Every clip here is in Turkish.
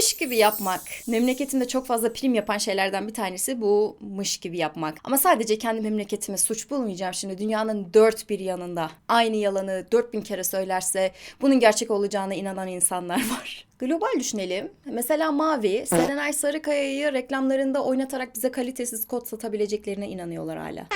mış gibi yapmak. Memleketimde çok fazla prim yapan şeylerden bir tanesi bu mış gibi yapmak. Ama sadece kendi memleketime suç bulmayacağım şimdi. Dünyanın dört bir yanında aynı yalanı dört bin kere söylerse bunun gerçek olacağına inanan insanlar var. Global düşünelim. Mesela Mavi, Serenay Sarıkaya'yı reklamlarında oynatarak bize kalitesiz kod satabileceklerine inanıyorlar hala.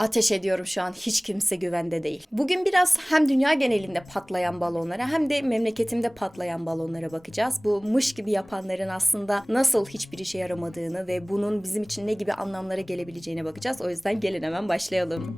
Ateş ediyorum şu an hiç kimse güvende değil. Bugün biraz hem dünya genelinde patlayan balonlara hem de memleketimde patlayan balonlara bakacağız. Bu mış gibi yapanların aslında nasıl hiçbir işe yaramadığını ve bunun bizim için ne gibi anlamlara gelebileceğine bakacağız. O yüzden gelin hemen başlayalım.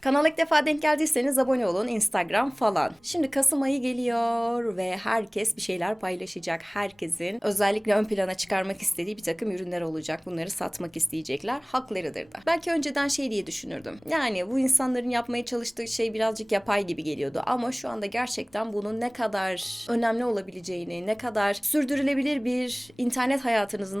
Kanala ilk defa denk geldiyseniz abone olun Instagram falan. Şimdi Kasım ayı geliyor ve herkes bir şeyler paylaşacak. Herkesin özellikle ön plana çıkarmak istediği bir takım ürünler olacak. Bunları satmak isteyecekler. Haklarıdır da. Belki önceden şey diye düşünürdüm. Yani bu insanların yapmaya çalıştığı şey birazcık yapay gibi geliyordu. Ama şu anda gerçekten bunun ne kadar önemli olabileceğini, ne kadar sürdürülebilir bir internet hayatınızın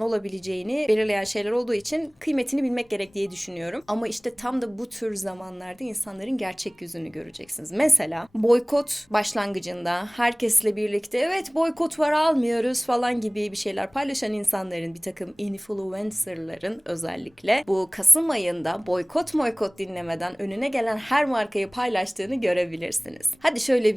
olabileceğini belirleyen şeyler olduğu için kıymetini bilmek gerek diye düşünüyorum. Ama işte tam da bu tür zamanlarda insanların gerçek yüzünü göreceksiniz. Mesela boykot başlangıcında herkesle birlikte evet boykot var almıyoruz falan gibi bir şeyler paylaşan insanların bir takım influencerların özellikle bu Kasım ayında boykot boykot dinlemeden önüne gelen her markayı paylaştığını görebilirsiniz. Hadi şöyle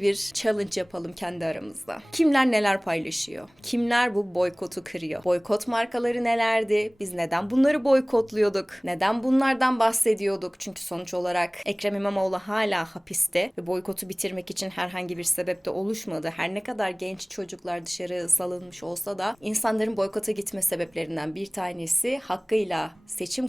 bir challenge yapalım kendi aramızda. Kimler neler paylaşıyor? Kimler bu boykotu kırıyor? Boykot markaları nelerdi? Biz neden bunları boykotluyorduk? Neden bunlardan bahsediyorduk? Çünkü sonuç olarak Ekrem İmamoğlu hala hapiste ve boykotu bitirmek için herhangi bir sebep de oluşmadı. Her ne kadar genç çocuklar dışarı salınmış olsa da insanların boykota gitme sebeplerinden bir tanesi hakkıyla seçim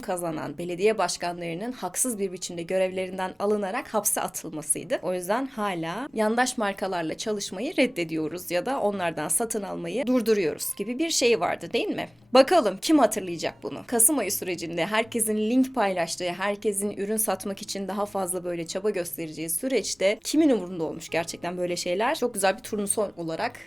kazanan belediye başkanlarının haksız bir biçimde görevlerinden alınarak hapse atılmasıydı. O yüzden hala yandaş markalarla çalışmayı reddediyoruz ya da onlardan satın almayı durduruyoruz gibi bir şey vardı değil mi? Bakalım kim hatırlayacak bunu? Kasım ayı sürecinde herkesin link paylaştığı, herkesin ürün satmak için daha fazla böyle çaba göstereceği süreçte kimin umurunda olmuş gerçekten böyle şeyler? Çok güzel bir turnusol olarak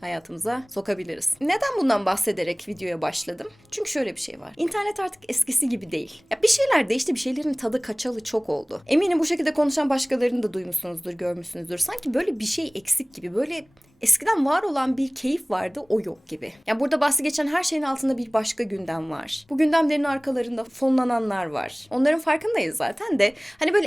hayatımıza sokabiliriz. Neden bundan bahsederek videoya başladım? Çünkü şöyle bir şey var. İnternet artık eskisi gibi değil. Ya bir şeyler değişti, bir şeylerin tadı kaçalı çok oldu. Eminim bu şekilde konuşan başkalarını da duymuşsunuzdur, görmüşsünüzdür. Sanki böyle bir şey eksik gibi, böyle eskiden var olan bir keyif vardı o yok gibi. Yani burada bahsi geçen her şeyin altında bir başka gündem var. Bu gündemlerin arkalarında fonlananlar var. Onların farkındayız zaten de hani böyle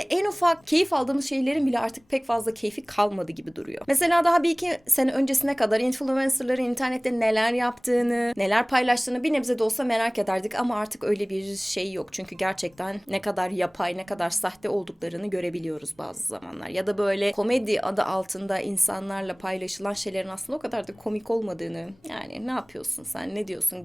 en ufak keyif aldığımız şeylerin bile artık pek fazla keyfi kalmadı gibi duruyor. Mesela daha bir iki sene öncesine kadar influencerların internette neler yaptığını, neler paylaştığını bir nebze de olsa merak ederdik ama artık öyle bir şey yok. Çünkü gerçekten ne kadar yapay, ne kadar sahte olduklarını görebiliyoruz bazı zamanlar. Ya da böyle komedi adı altında insanlarla paylaşılan şeylerin aslında o kadar da komik olmadığını yani ne yapıyorsun sen ne diyorsun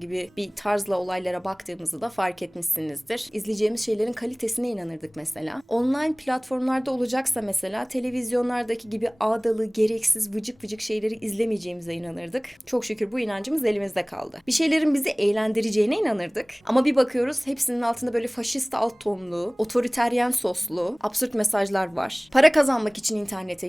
gibi bir tarzla olaylara baktığımızı da fark etmişsinizdir. İzleyeceğimiz şeylerin kalitesine inanırdık mesela. Online platformlarda olacaksa mesela televizyonlardaki gibi ağdalı, gereksiz, vıcık vıcık şeyleri izlemeyeceğimize inanırdık. Çok şükür bu inancımız elimizde kaldı. Bir şeylerin bizi eğlendireceğine inanırdık. Ama bir bakıyoruz hepsinin altında böyle faşist alt tonlu, otoriteryen soslu, absürt mesajlar var. Para kazanmak için internete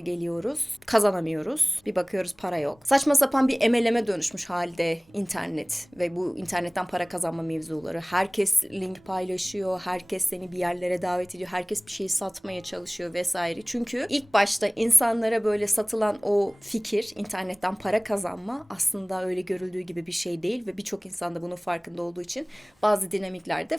geliyoruz. Kazanamıyoruz. Bir bakıyoruz para yok. Saçma sapan bir emeleme dönüşmüş halde internet ve bu internetten para kazanma mevzuları. Herkes link paylaşıyor, herkes seni bir yerlere davet ediyor, herkes bir şeyi satmaya çalışıyor vesaire. Çünkü ilk başta insanlara böyle satılan o fikir, internetten para kazanma aslında öyle görüldüğü gibi bir şey değil ve birçok insan da bunun farkında olduğu için bazı dinamiklerde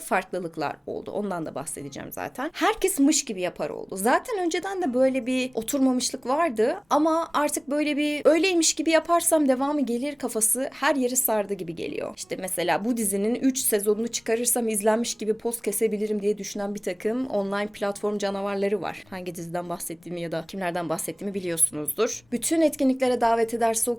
farklılıklar oldu. Ondan da bahsedeceğim zaten. Herkes mış gibi yapar oldu. Zaten önceden de böyle bir oturmamışlık vardı ama artık böyle bir öyleymiş gibi yaparsam devamı gelir kafası her yeri sardı gibi geliyor. İşte mesela bu dizinin 3 sezonunu çıkarırsam izlenmiş gibi post kesebilirim diye düşünen bir takım online platform canavarları var. Hangi diziden bahsettiğimi ya da kimlerden bahsettiğimi biliyorsunuzdur. Bütün etkinliklere davet ederse o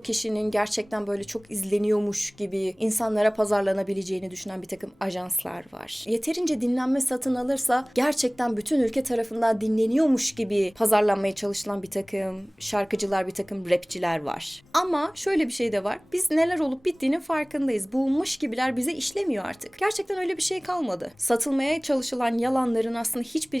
kişinin gerçekten böyle çok izleniyormuş gibi insanlara pazarlanabileceğini düşünen bir takım ajanslar var. Yeterince dinlenme satın alırsa gerçekten bütün ülke tarafından dinleniyormuş gibi pazarlanmaya çalışılan bir takım şarkıcılar, bir takım rapçiler var. Ama şöyle bir şey de var. Biz neler olup bittiğinin farkındayız. Bulmuş gibiler bize işlemiyor artık. Gerçekten öyle bir şey kalmadı. Satılmaya çalışılan yalanların aslında hiçbir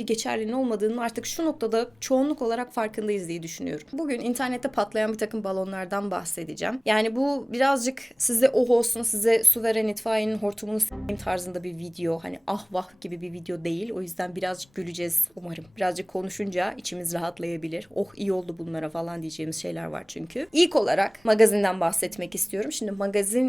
geçerliliğinin olmadığının artık şu noktada çoğunluk olarak farkındayız diye düşünüyorum. Bugün internette patlayan bir takım balonlardan bahsedeceğim. Yani bu birazcık size oh olsun, size su veren itfaiyenin hortumunu s**eyim tarzında bir video. Hani ah vah gibi bir video değil. O yüzden birazcık güleceğiz umarım. Birazcık konuşunca içimiz rahatlayabilir. Oh iyi oldu bunlara falan diyeceğimiz şeyler var çünkü. İlk olarak magazinden bahsetmek istiyorum. Şimdi magazin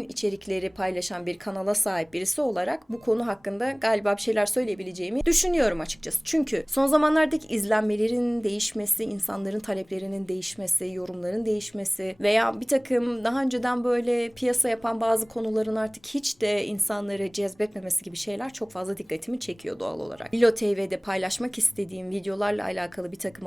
içerikleri paylaşan bir kanala sahip birisi olarak bu konu hakkında galiba bir şeyler söyleyebileceğimi düşünüyorum açıkçası. Çünkü son zamanlardaki izlenmelerin değişmesi, insanların taleplerinin değişmesi, yorumların değişmesi veya bir takım daha önceden böyle piyasa yapan bazı konuların artık hiç de insanları cezbetmemesi gibi şeyler çok fazla dikkatimi çekiyor doğal olarak. Lilo TV'de paylaşmak istediğim videolarla alakalı bir takım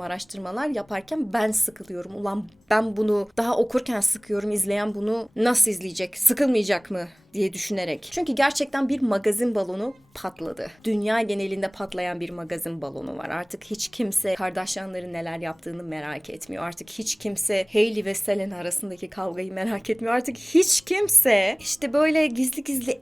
araştırmalar yaparken ben sıkılıyorum. Ulan ben bunu daha okurken sıkıyorum. izleyen bunu nasıl izleyecek? Sıkılmayacak mı? diye düşünerek. Çünkü gerçekten bir magazin balonu patladı. Dünya genelinde patlayan bir magazin balonu var. Artık hiç kimse Kardashianların neler yaptığını merak etmiyor. Artık hiç kimse Hailey ve Selena arasındaki kavgayı merak etmiyor. Artık hiç kimse işte böyle gizli gizli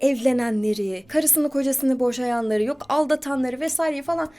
evlenenleri, karısını kocasını boşayanları, yok aldatanları vesaireyi falan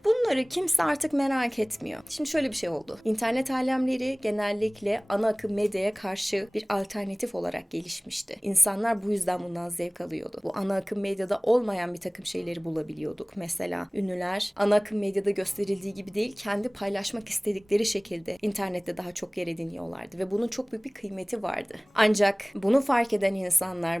Bunları kimse artık merak etmiyor. Şimdi şöyle bir şey oldu. İnternet alemleri genellikle ana akım medyaya karşı bir alternatif olarak gelişmişti. İnsanlar bu yüzden bundan zevk alıyordu. Bu ana akım medyada olmayan bir takım şeyleri bulabiliyorduk. Mesela ünlüler ana akım medyada gösterildiği gibi değil, kendi paylaşmak istedikleri şekilde internette daha çok yer ediniyorlardı ve bunun çok büyük bir kıymeti vardı. Ancak bunu fark eden insanlar,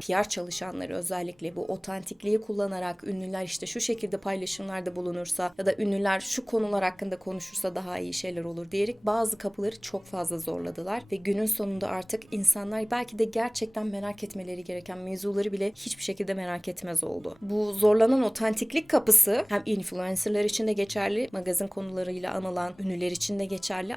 PR çalışanları özellikle bu otantikliği kullanarak ünlüler işte şu şekilde paylaşımlarda bulunursa ya da ünlü ünlüler şu konular hakkında konuşursa daha iyi şeyler olur diyerek bazı kapıları çok fazla zorladılar ve günün sonunda artık insanlar belki de gerçekten merak etmeleri gereken mevzuları bile hiçbir şekilde merak etmez oldu. Bu zorlanan otantiklik kapısı hem influencerlar için de geçerli, magazin konularıyla anılan ünlüler için de geçerli.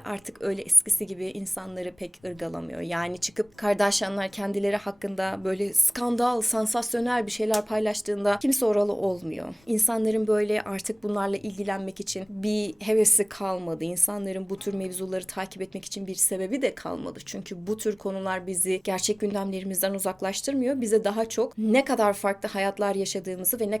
Artık öyle eskisi gibi insanları pek ırgalamıyor. Yani çıkıp Kardashianlar kendileri hakkında böyle skandal, sansasyonel bir şeyler paylaştığında kimse oralı olmuyor. İnsanların böyle artık bunlarla ilgilenmek öğrenmek için bir hevesi kalmadı. İnsanların bu tür mevzuları takip etmek için bir sebebi de kalmadı. Çünkü bu tür konular bizi gerçek gündemlerimizden uzaklaştırmıyor. Bize daha çok ne kadar farklı hayatlar yaşadığımızı ve ne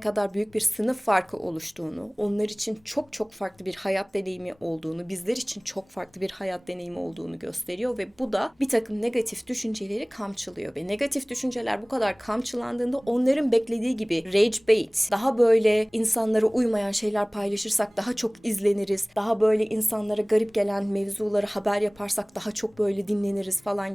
kadar büyük bir sınıf farkı oluştuğunu, onlar için çok çok farklı bir hayat deneyimi olduğunu, bizler için çok farklı bir hayat deneyimi olduğunu gösteriyor ve bu da bir takım negatif düşünceleri kamçılıyor ve negatif düşünceler bu kadar kamçılandığında onların beklediği gibi rage bait, daha böyle insanlara uymayan şeyler paylaşırsak daha çok izleniriz. Daha böyle insanlara garip gelen mevzuları haber yaparsak daha çok böyle dinleniriz falan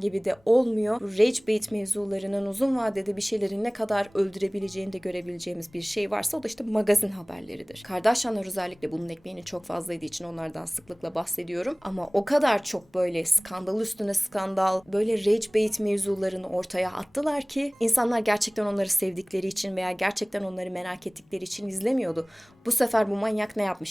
gibi de olmuyor. Rage bait mevzularının uzun vadede bir şeyleri ne kadar öldürebileceğini de görebileceğimiz bir şey varsa o da işte magazin haberleridir. Kardashianlar özellikle bunun ekmeğini çok fazla yediği için onlardan sıklıkla bahsediyorum. Ama o kadar çok böyle skandal üstüne skandal, böyle rage bait mevzularını ortaya attılar ki insanlar gerçekten onları sevdikleri için veya gerçekten onları merak ettikleri için izlemiyordu. Bu sefer bu manyak ne yapmış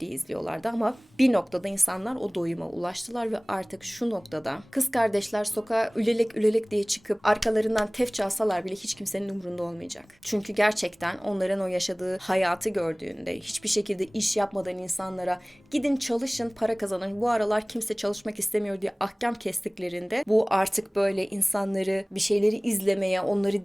diye izliyorlardı ama bir noktada insanlar o doyuma ulaştılar ve artık şu noktada kız kardeşler sokağa ülelek ülelek diye çıkıp arkalarından tef çalsalar bile hiç kimsenin umurunda olmayacak. Çünkü gerçekten onların o yaşadığı hayatı gördüğünde hiçbir şekilde iş yapmadan insanlara gidin çalışın para kazanın bu aralar kimse çalışmak istemiyor diye ahkam kestiklerinde bu artık böyle insanları bir şeyleri izlemeye onları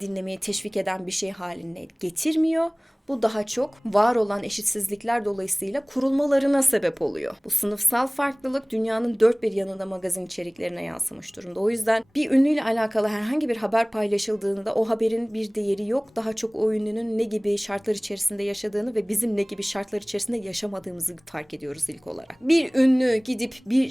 dinlemeye teşvik eden bir şey haline getirmiyor. Bu daha çok var olan eşitsizlikler dolayısıyla kurulmalarına sebep oluyor. Bu sınıfsal farklılık dünyanın dört bir yanında magazin içeriklerine yansımış durumda. O yüzden bir ünlüyle alakalı herhangi bir haber paylaşıldığında o haberin bir değeri yok. Daha çok o ünlünün ne gibi şartlar içerisinde yaşadığını ve bizim ne gibi şartlar içerisinde yaşamadığımızı fark ediyoruz ilk olarak. Bir ünlü gidip bir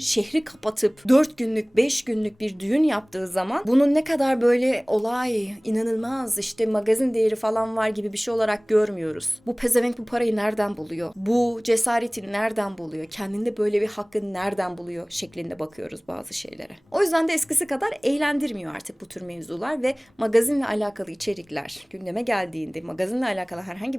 şehri kapatıp 4 günlük 5 günlük bir düğün yaptığı zaman bunun ne kadar böyle olay inanılmaz işte magazin değeri falan var gibi bir şey olarak görmüyor görmüyoruz. Bu pezevenk bu parayı nereden buluyor? Bu cesareti nereden buluyor? Kendinde böyle bir hakkı nereden buluyor şeklinde bakıyoruz bazı şeylere. O yüzden de eskisi kadar eğlendirmiyor artık bu tür mevzular ve magazinle alakalı içerikler gündeme geldiğinde magazinle alakalı herhangi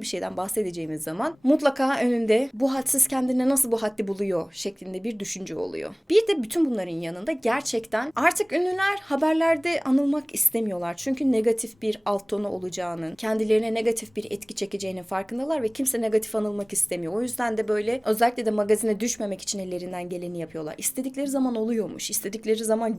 bir şeyden bahsedeceğimiz zaman mutlaka önünde bu hadsiz kendine nasıl bu haddi buluyor şeklinde bir düşünce oluyor. Bir de bütün bunların yanında gerçekten artık ünlüler haberlerde anılmak istemiyorlar. Çünkü negatif bir alt tonu olacağının, kendilerine negatif bir etki çekeceğini olabileceğinin farkındalar ve kimse negatif anılmak istemiyor. O yüzden de böyle özellikle de magazine düşmemek için ellerinden geleni yapıyorlar. İstedikleri zaman oluyormuş. istedikleri zaman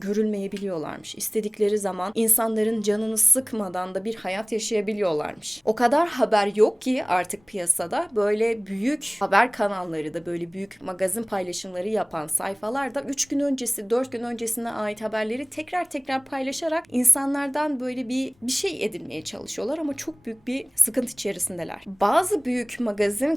görülmeyebiliyorlarmış. istedikleri zaman insanların canını sıkmadan da bir hayat yaşayabiliyorlarmış. O kadar haber yok ki artık piyasada böyle büyük haber kanalları da böyle büyük magazin paylaşımları yapan sayfalar da 3 gün öncesi 4 gün öncesine ait haberleri tekrar tekrar paylaşarak insanlardan böyle bir bir şey edinmeye çalışıyorlar ama çok büyük bir sıkıntı içerisindeler. Bazı büyük magazin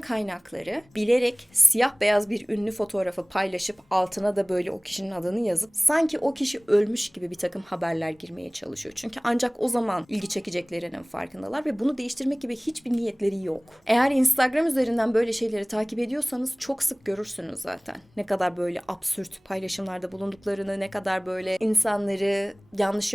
kaynakları bilerek siyah beyaz bir ünlü fotoğrafı paylaşıp altına da böyle o kişinin adını yazıp sanki o kişi ölmüş gibi bir takım haberler girmeye çalışıyor. Çünkü ancak o zaman ilgi çekeceklerinin farkındalar ve bunu değiştirmek gibi hiçbir niyetleri yok. Eğer Instagram üzerinden böyle şeyleri takip ediyorsanız çok sık görürsünüz zaten. Ne kadar böyle absürt paylaşımlarda bulunduklarını, ne kadar böyle insanları yanlış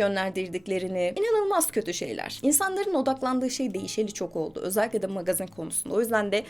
yönlendirdiklerini, inanılmaz kötü şeyler. İnsanların odaklandığı şey değişeli çok oldu. Özellikle de magazin konusunda. O yüzden de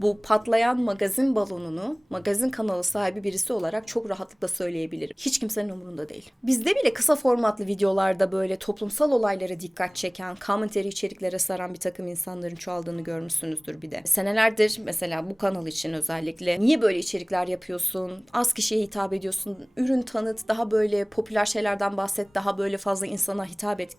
bu patlayan magazin balonunu magazin kanalı sahibi birisi olarak çok rahatlıkla söyleyebilirim. Hiç kimsenin umurunda değil. Bizde bile kısa formatlı videolarda böyle toplumsal olaylara dikkat çeken, commentary içeriklere saran bir takım insanların çoğaldığını görmüşsünüzdür bir de. Senelerdir mesela bu kanal için özellikle niye böyle içerikler yapıyorsun? Az kişiye hitap ediyorsun. Ürün tanıt, daha böyle popüler şeylerden bahset, daha böyle fazla insana hitap et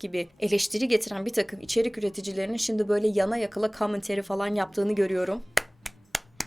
gibi eleştiri getiren bir takım içerik üreticilerinin şimdi böyle yana yakala commentary falan yaptığını görüyorum.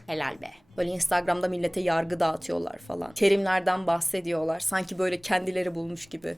Helal be. Böyle Instagram'da millete yargı dağıtıyorlar falan. Terimlerden bahsediyorlar. Sanki böyle kendileri bulmuş gibi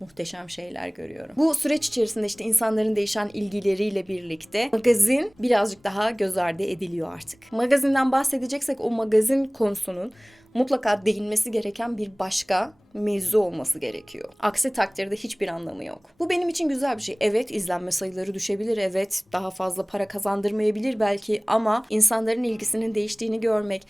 muhteşem şeyler görüyorum. Bu süreç içerisinde işte insanların değişen ilgileriyle birlikte magazin birazcık daha göz ardı ediliyor artık. Magazinden bahsedeceksek o magazin konusunun mutlaka değinmesi gereken bir başka mevzu olması gerekiyor. Aksi takdirde hiçbir anlamı yok. Bu benim için güzel bir şey. Evet izlenme sayıları düşebilir. Evet daha fazla para kazandırmayabilir belki ama insanların ilgisinin değiştiğini görmek,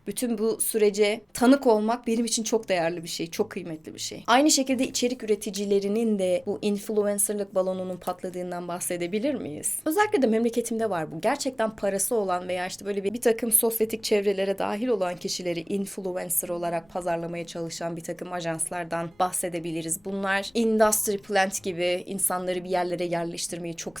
bütün bu sürece tanık olmak benim için çok değerli bir şey. Çok kıymetli bir şey. Aynı şekilde içerik üreticilerinin de bu influencerlık balonunun patladığından bahsedebilir miyiz? Özellikle de memleketimde var bu. Gerçekten parası olan veya işte böyle bir, bir takım sosyetik çevrelere dahil olan kişileri influencer olarak pazarlamaya çalışan bir takım ajanslar şirketlerden bahsedebiliriz. Bunlar industry plant gibi insanları bir yerlere yerleştirmeyi çok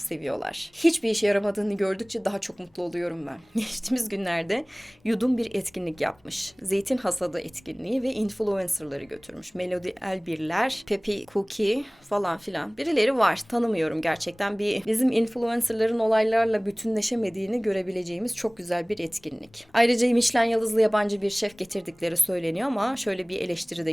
seviyorlar. Hiçbir işe yaramadığını gördükçe daha çok mutlu oluyorum ben. Geçtiğimiz günlerde Yudum bir etkinlik yapmış. Zeytin hasadı etkinliği ve influencerları götürmüş. Melody Elbirler, Pepi Cookie falan filan. Birileri var. Tanımıyorum gerçekten. Bir bizim influencerların olaylarla bütünleşemediğini görebileceğimiz çok güzel bir etkinlik. Ayrıca Michelin yıldızlı yabancı bir şef getirdikleri söyleniyor ama şöyle bir eleştiri de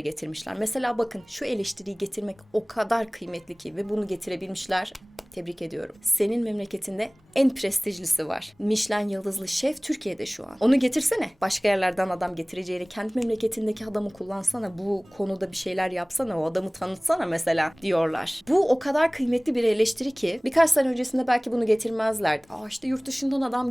getirmişler. Mesela bakın şu eleştiriyi getirmek o kadar kıymetli ki ve bunu getirebilmişler. Tebrik ediyorum. Senin memleketinde en prestijlisi var. Michelin yıldızlı şef Türkiye'de şu an. Onu getirsene. Başka yerlerden adam getireceğini kendi memleketindeki adamı kullansana. Bu konuda bir şeyler yapsana. O adamı tanıtsana mesela diyorlar. Bu o kadar kıymetli bir eleştiri ki birkaç sene öncesinde belki bunu getirmezlerdi. Aa işte yurt dışından adam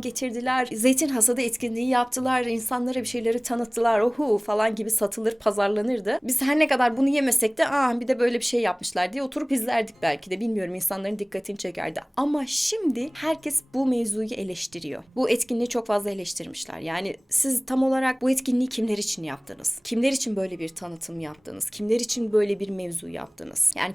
getirdiler. Zeytin hasadı etkinliği yaptılar. insanlara bir şeyleri tanıttılar. Ohu falan gibi satılır, pazarlanırdı. Biz her ne kadar bunu yemesek de aa bir de böyle bir şey yapmışlar diye oturup izlerdik belki de. Bilmiyorum insanların dikkatini çekerdi. Ama şimdi herkes bu mevzuyu eleştiriyor. Bu etkinliği çok fazla eleştirmişler. Yani siz tam olarak bu etkinliği kimler için yaptınız? Kimler için böyle bir tanıtım yaptınız? Kimler için böyle bir mevzu yaptınız? Yani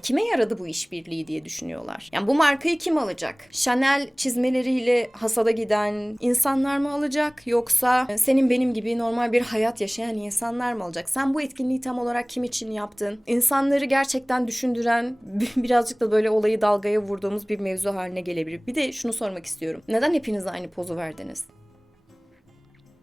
kime yaradı bu işbirliği diye düşünüyorlar. Yani bu markayı kim alacak? Chanel çizmeleriyle hasada giden insanlar mı alacak? Yoksa senin benim gibi normal bir hayat yaşayan insanlar mı alacak? Sen bu etkinliği tam olarak kim için yaptın? İnsanları gerçekten düşündüren birazcık da böyle olayı dalgaya vurduğumuz bir mevzu haline gelebilir. Bir de şunu sormak istiyorum. Neden hepiniz aynı pozu verdiniz?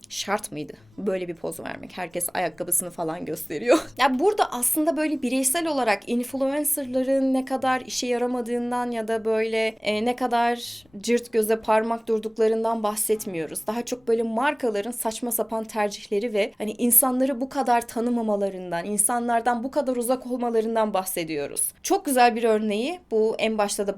Şart mıydı böyle bir poz vermek? Herkes ayakkabısını falan gösteriyor. ya burada aslında böyle bireysel olarak influencerların ne kadar işe yaramadığından ya da böyle e, ne kadar cırt göze parmak durduklarından bahsetmiyoruz. Daha çok böyle markaların saçma sapan tercihleri ve hani insanları bu kadar tanımamalarından, insanlardan bu kadar uzak olmalarından bahsediyoruz. Çok güzel bir örneği bu en başta da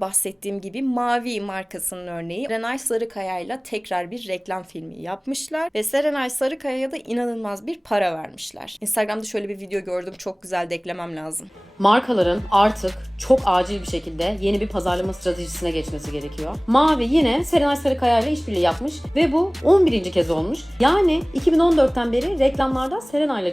bahsettiğim gibi Mavi markasının örneği. Renay Sarıkaya ile tekrar bir reklam filmi yapmışlar ve Serenay Sarıkaya'ya da inanılmaz bir para vermişler. Instagram'da şöyle bir video gördüm. Çok güzel de eklemem lazım. Markaların artık çok acil bir şekilde yeni bir pazarlama stratejisine geçmesi gerekiyor. Mavi yine Serenay Sarıkaya ile işbirliği yapmış ve bu 11. kez olmuş. Yani 2014'ten beri reklamlarda Serenay ile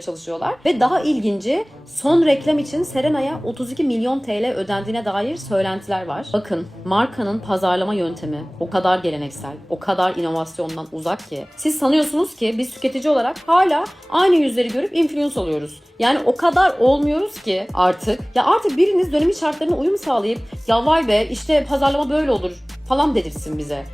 çalışıyorlar ve daha ilginci son reklam için Serenay'a 32 milyon TL ödendiğine dair söylentiler var. Bakın markanın pazarlama yöntemi o kadar geleneksel, o kadar inovasyondan uzak ki. Siz sanıyorsunuz biz tüketici olarak hala aynı yüzleri görüp influence oluyoruz. Yani o kadar olmuyoruz ki artık. Ya artık biriniz dönemin şartlarına uyum sağlayıp ya vay be işte pazarlama böyle olur falan dedirsin bize.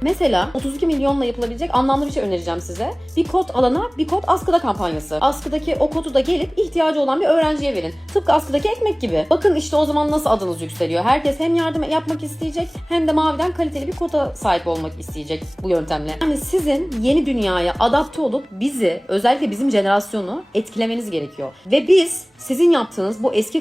Mesela 32 milyonla yapılabilecek anlamlı bir şey önereceğim size. Bir kod alana bir kod askıda kampanyası. Askıdaki o kodu da gelip ihtiyacı olan bir öğrenciye verin. Tıpkı askıdaki ekmek gibi. Bakın işte o zaman nasıl adınız yükseliyor. Herkes hem yardım yapmak isteyecek hem de maviden kaliteli bir koda sahip olmak isteyecek bu yöntemle. Yani sizin yeni dünyaya adapte olup bizi özellikle bizim jenerasyonu etkilemeniz gerekiyor. Ve biz sizin yaptığınız bu eski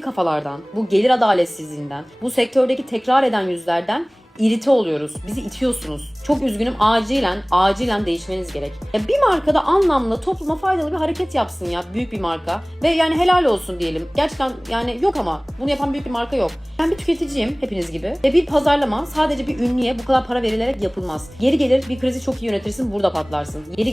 kafalardan, bu gelir adaletsizliğinden, bu sektördeki tekrar eden yüzlerden irite oluyoruz. Bizi itiyorsunuz. Çok üzgünüm. Acilen, acilen değişmeniz gerek. Ya bir markada anlamlı, topluma faydalı bir hareket yapsın ya. Büyük bir marka. Ve yani helal olsun diyelim. Gerçekten yani yok ama bunu yapan büyük bir marka yok. Ben bir tüketiciyim hepiniz gibi. Ve bir pazarlama sadece bir ünlüye bu kadar para verilerek yapılmaz. Yeri gelir bir krizi çok iyi yönetirsin burada patlarsın. Yeri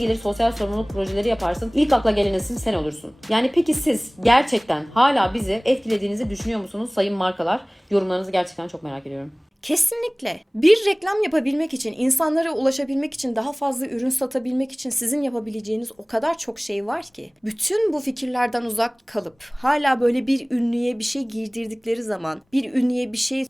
gelir sosyal sorumluluk projeleri yaparsın. İlk akla gelen isim sen olursun. Yani peki siz gerçekten hala bizi etkilediğinizi düşünüyor musunuz sayın markalar? Yorumlarınızı gerçekten çok merak ediyorum. Kesinlikle. Bir reklam yapabilmek için, insanlara ulaşabilmek için, daha fazla ürün satabilmek için sizin yapabileceğiniz o kadar çok şey var ki. Bütün bu fikirlerden uzak kalıp hala böyle bir ünlüye bir şey giydirdikleri zaman, bir ünlüye bir şey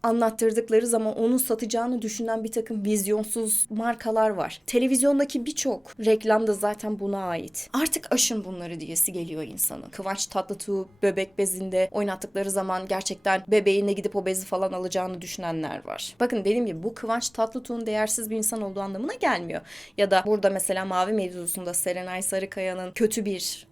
anlattırdıkları zaman onun satacağını düşünen bir takım vizyonsuz markalar var. Televizyondaki birçok reklam da zaten buna ait. Artık aşın bunları diyesi geliyor insanın. Kıvanç Tatlıtuğ bebek bezinde oynattıkları zaman gerçekten bebeğine gidip o bezi falan alacağını düşünenler var. Bakın dediğim gibi bu Kıvanç Tatlıtuğ'un değersiz bir insan olduğu anlamına gelmiyor. Ya da burada mesela Mavi mevzusunda Serenay Sarıkaya'nın kötü bir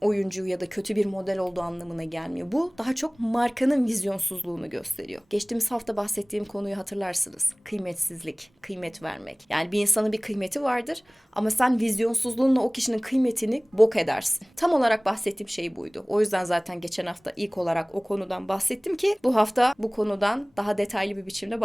oyuncu ya da kötü bir model olduğu anlamına gelmiyor. Bu daha çok markanın vizyonsuzluğunu gösteriyor. Geçtiğimiz hafta bahsettiğim konuyu hatırlarsınız. Kıymetsizlik, kıymet vermek. Yani bir insanın bir kıymeti vardır ama sen vizyonsuzluğunla o kişinin kıymetini bok edersin. Tam olarak bahsettiğim şey buydu. O yüzden zaten geçen hafta ilk olarak o konudan bahsettim ki bu hafta bu konudan daha detaylı bir biçimde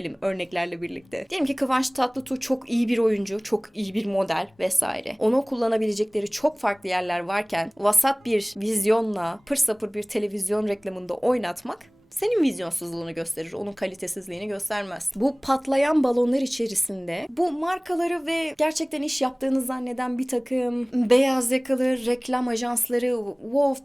bahsedebilelim örneklerle birlikte. Diyelim ki Kıvanç Tatlıtuğ çok iyi bir oyuncu, çok iyi bir model vesaire. Onu kullanabilecekleri çok farklı yerler varken vasat bir vizyonla pır sapır bir televizyon reklamında oynatmak senin vizyonsuzluğunu gösterir. Onun kalitesizliğini göstermez. Bu patlayan balonlar içerisinde bu markaları ve gerçekten iş yaptığını zanneden bir takım beyaz yakalı reklam ajansları wow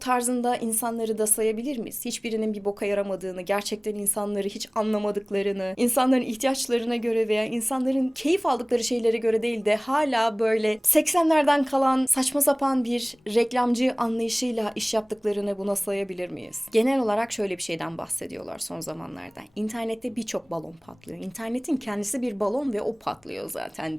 tarzında insanları da sayabilir miyiz? Hiçbirinin bir boka yaramadığını, gerçekten insanları hiç anlamadıklarını, insanların ihtiyaçlarına göre veya insanların keyif aldıkları şeylere göre değil de hala böyle 80'lerden kalan saçma sapan bir reklamcı anlayışıyla iş yaptıklarını buna sayabilir miyiz? Genel olarak şöyle bir şeyden bahsediyorlar son zamanlarda. İnternette birçok balon patlıyor. İnternetin kendisi bir balon ve o patlıyor zaten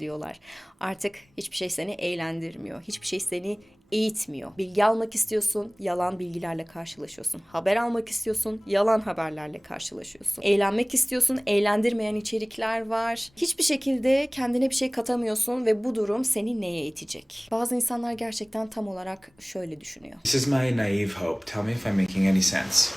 diyorlar. Artık hiçbir şey seni eğlendirmiyor. Hiçbir şey seni eğitmiyor. Bilgi almak istiyorsun, yalan bilgilerle karşılaşıyorsun. Haber almak istiyorsun, yalan haberlerle karşılaşıyorsun. Eğlenmek istiyorsun, eğlendirmeyen içerikler var. Hiçbir şekilde kendine bir şey katamıyorsun ve bu durum seni neye itecek? Bazı insanlar gerçekten tam olarak şöyle düşünüyor. This is my naive hope. Tell me if I'm making any sense.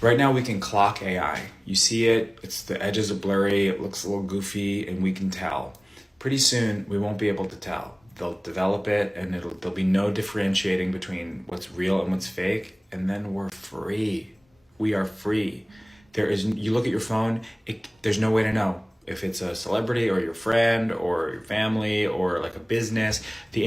Right now, we can clock AI. You see it, it's the edges are blurry, it looks a little goofy, and we can tell. Pretty soon, we won't be able to tell. They'll develop it, and it'll there'll be no differentiating between what's real and what's fake, and then we're free. We are free. There is you look at your phone, it, there's no way to know if it's a celebrity or your friend or your family or like a business. The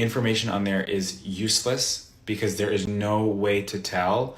information on there is useless because there is no way to tell.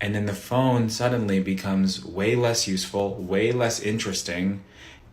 And then the phone suddenly becomes way less useful, way less interesting,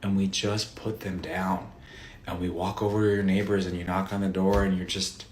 and we just put them down. And we walk over to your neighbors and you knock on the door and you're just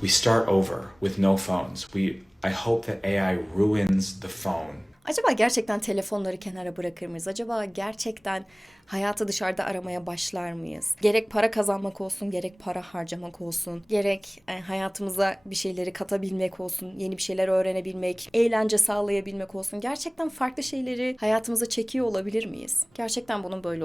we start over with no phones. We I hope that AI ruins the phone Acaba gerçekten telefonları kenara bırakır mıyız? Acaba gerçekten hayatı dışarıda aramaya başlar mıyız? Gerek para kazanmak olsun, gerek para harcamak olsun, gerek e, hayatımıza bir şeyleri katabilmek olsun, yeni bir şeyler öğrenebilmek, eğlence sağlayabilmek olsun. Gerçekten farklı şeyleri hayatımıza çekiyor olabilir miyiz? Gerçekten bunun böyle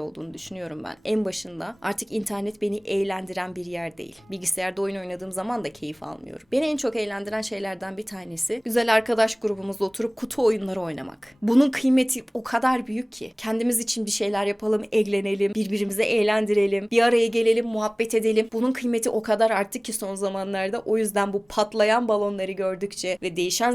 olduğunu düşünüyorum ben. En başında artık internet beni eğlendiren bir yer değil. Bilgisayarda oyun oynadığım zaman da keyif almıyorum. Beni en çok eğlendiren şeylerden bir tanesi güzel arkadaş grubumuzla oturup kutu oyunları oynamak. Bunun kıymeti o kadar büyük ki. Kendimiz için bir şeyler yapalım, eğlenelim, birbirimizi eğlendirelim, bir araya gelelim, muhabbet edelim. Bunun kıymeti o kadar arttı ki son zamanlarda. O yüzden bu patlayan balonları gördükçe ve değişen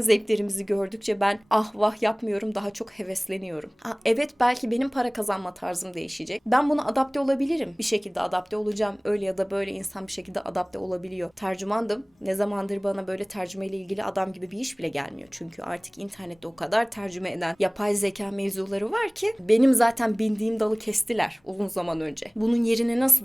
zevklerimizi gördükçe ben ah vah yapmıyorum daha çok hevesleniyorum. Ha, evet belki benim para kazanma tarzım değişecek. Ben buna adapte olabilirim. Bir şekilde adapte olacağım. Öyle ya da böyle insan bir şekilde adapte olabiliyor. Tercümandım. Ne zamandır bana böyle tercümeyle ilgili adam gibi bir iş bile gelmiyor. Çünkü artık internette o kadar tercüme eden yapay zeka mevzuları var ki benim zaten bindiğim dalı kestiler uzun zaman önce. Bunun yerine nasıl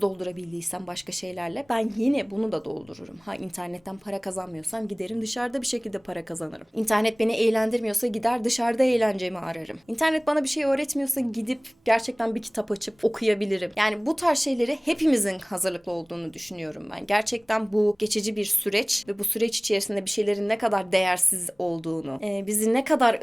doldurabildiysem başka şeylerle ben yine bunu da doldururum. Ha internetten para kazanmıyorsam giderim dışarıda bir şekilde para kazanırım. İnternet beni eğlendirmiyorsa gider dışarıda eğlencemi ararım. İnternet bana bir şey öğretmiyorsa gidip gerçekten bir kitap açıp okuyabilirim. Yani bu tarz şeyleri hepimizin hazırlıklı olduğunu düşünüyorum ben. Gerçekten bu geçici bir süreç ve bu süreç içerisinde bir şeylerin ne kadar değersiz olduğunu, e, bizi ne kadar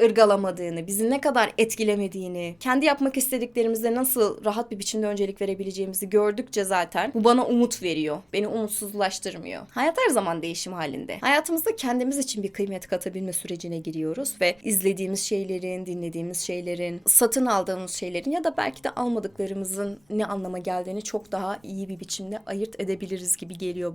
ırgalamadığını, bizi ne kadar etkilemediğini, kendi yapmak istediklerimize nasıl rahat bir biçimde öncelik verebileceğimizi gördükçe zaten bu bana umut veriyor. Beni umutsuzlaştırmıyor. Hayat her zaman değişim halinde. Hayatımızda kendimiz için bir kıymet katabilme sürecine giriyoruz ve izlediğimiz şeylerin, dinlediğimiz şeylerin, satın aldığımız şeylerin ya da belki de almadıklarımızın ne anlama geldiğini çok daha iyi bir biçimde ayırt edebiliriz gibi geliyor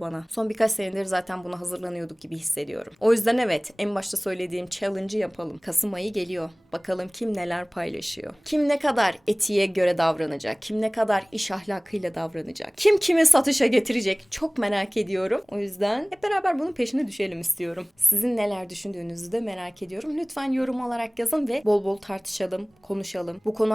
bana. Son birkaç senedir zaten buna hazırlanıyorduk gibi hissediyorum. O yüzden evet en başta söylediğim challenge'ı yapalım. Kasım ayı geliyor. Bakalım kim neler paylaşıyor. Kim ne kadar etiğe göre davranacak. Kim ne kadar iş ahlakıyla davranacak. Kim kimi satışa getirecek. Çok merak ediyorum. O yüzden hep beraber bunun peşine düşelim istiyorum. Sizin neler düşündüğünüzü de merak ediyorum. Lütfen yorum olarak yazın ve bol bol tartışalım, konuşalım. Bu konu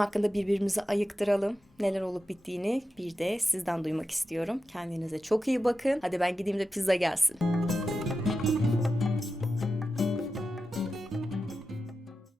hakkında birbirimizi ayıktıralım. Neler olup bittiğini bir de sizden duymak istiyorum. Kendinize çok iyi bakın. Hadi ben gideyim de pizza gelsin.